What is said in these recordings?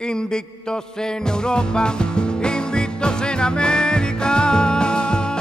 Invictos en Europa, invictos en América.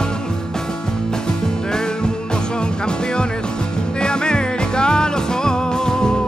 Del mundo son campeones, de América lo son.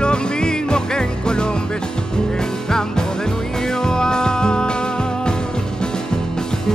Los mismos que en Colombia, en campo de York.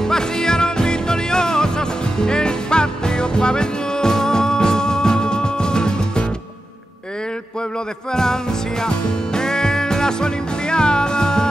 Vaciaron victoriosos el patrio pabellón. El pueblo de Francia en las Olimpiadas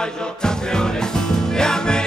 uruguayos campeones.